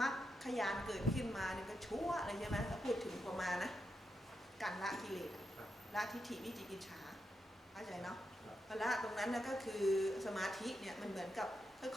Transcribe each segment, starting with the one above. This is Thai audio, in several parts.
มักขยานเกิดขึ้นมาเนี่ยก็ชั่วอะไรใช่ไหมถ้าพูดถึงประมาณนะการละกิเลสอะครับละทิฏฐิวิจิกิจฉาเข้าใจเนาะครับพละตรงนั้นนะก็คือสมาธิเนี่ยมันเหมือนกับ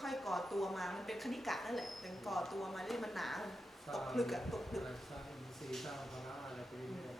ค่อยๆก่อตัวมา มันเป็นคณิกะนั่นแหละแต่ก่อตัวมาเรื่อยมันหนามันตกผลึกอะตกผลึกอะไรสร้างอินทรีย์สร้างพละอะไรไปเรื่อย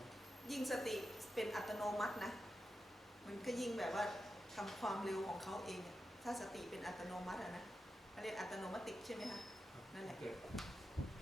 ยิ่งสติเป็นอัตโนมัตินะ มันก็ยิ่งแบบว่าทำความเร็วของเขาเองอะถ้าสติเป็นอัตโนมัติอะนะเขาเรียกอัตโนมัติใช่ไหมคะๆครับ นั่นแหละ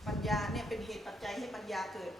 ปัญญาเนี่ยเป็นเหตุปัจจัยให้ปัญญาเกิด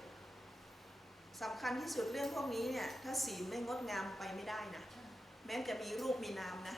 สำคัญที่สุดเรื่องพวกนี้เนี่ยถ้าศีลไม่งดงามไปไม่ได้นะแม้จะมีรูปมีนามนะ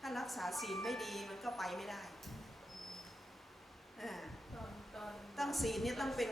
ถ้ารักษาศีลไม่ดีมันก็ไปไม่ได้อ่าตอนตอนตั้งศีลนี่ต้องเป็น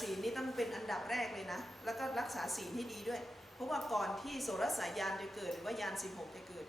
ศีลนี่ต้องเป็นอันดับแรกเลยนะ แล้วก็รักษาศีลให้ดีด้วย เพราะว่าก่อนที่โสรสายานจะเกิด หรือว่ายานสิบหกจะเกิด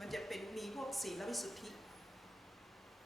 มันจะเป็นมีพวกศีลและวิสุทธิ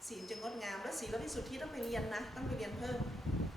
ศีลจะงดงาม แล้วศีลวิสุทธิต้องไปเรียนนะ ต้องไปเรียนเพิ่ม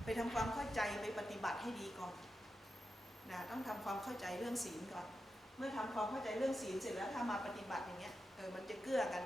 ไปทำความเข้าใจไปปฏิบัติให้ดีก่อนนะต้องทำความเข้าใจเรื่องศีลก่อน เมื่อทำความเข้าใจเรื่องศีลเสร็จแล้วถ้ามาปฏิบัติอย่างเงี้ยเออมันจะเกื้อกัน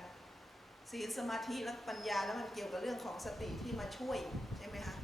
ศีลสมาธิและปัญญาแล้วมันเกี่ยวกับเรื่องของสติที่มาช่วยใช่ไหมคะ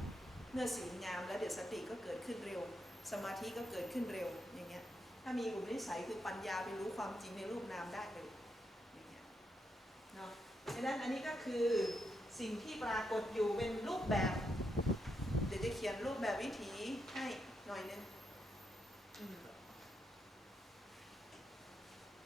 เมื่อศีลงามแล้วเดี๋ยวสติก็เกิดขึ้นเร็ว สมาธิก็เกิดขึ้นเร็วอย่างเงี้ยถ้ามีอุปนิสัยคือปัญญาไปรู้ความจริงในรูปนามได้เลยอย่างเงี้ยเนาะดังนั้นอันนี้ก็คือ สิ่งที่ปรากฏอยู่เป็นรูปแบบ เดี๋ยวจะเขียนรูปแบบวิถีให้หน่อยนึงอืม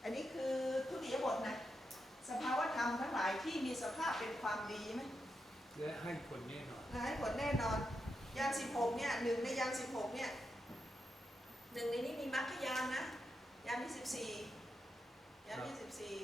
อันนี้คือทุติยบทนะ สภาวธรรมทั้งหลายที่มีสภาพเป็นความดีไหมและให้ผลแน่นอนให้ผลแน่นอน ยานสิบหกเนี่ยหนึ่งในยานสิบหกเนี่ยหนึ่งในนี้มีมรรคยานนะ ยานที่สิบสี่ยานที่สิบสี่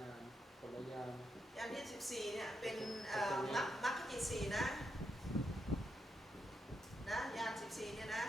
งานผ ลยานยานที่สิบสี่เนี่ยเป็นเอ่อมรรคมรรคจิตสี่นะนะยานสิบสี่เนี่ยนะ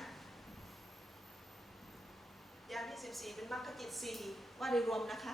ยานที่สิบสี่เป็นมรรคจิตสี่ว่าโดยรวมนะคะ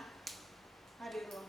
ว่าโดยรวม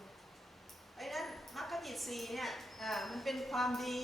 ไอ้นั้นมรรคจิตสี่เนี่ยอ่ามันเป็นความดี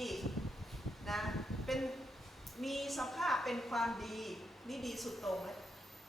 นะเป็นมีสภาพเป็นความดีนี่ดีสุดโต่งเลย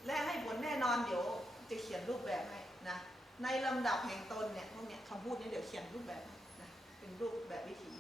และให้ผลแน่นอนเดี๋ยวจะเขียนรูปแบบให้นะ ในลำดับแห่งตนเนี่ยพวกเนี้ยคำพูดนี้เดี๋ยวเขียนรูปแบบนะเป็นรูปแบบวิธี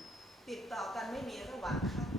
ติดต่อกันไม่มีระหว่างขั้น